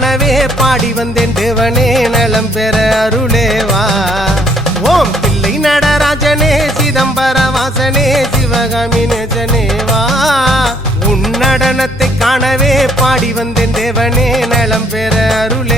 காணவே பாடி வந்தேன் தேவனே நலம் பெற அருளேவா. ஓம் பிள்ளை நடராஜனே சிதம்பர வாசனே சிவகாமி நேசனே உன் நடனத்தை காணவே பாடி வந்தேன் தேவனே நலம் பெற அருளே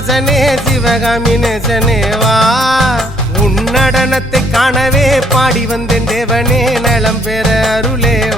வாசனே சிவகாமி நேசனேவா உன் நடனத்தை காணவே பாடி வந்தேன் தேவனே நலம் பெற அருளேவா.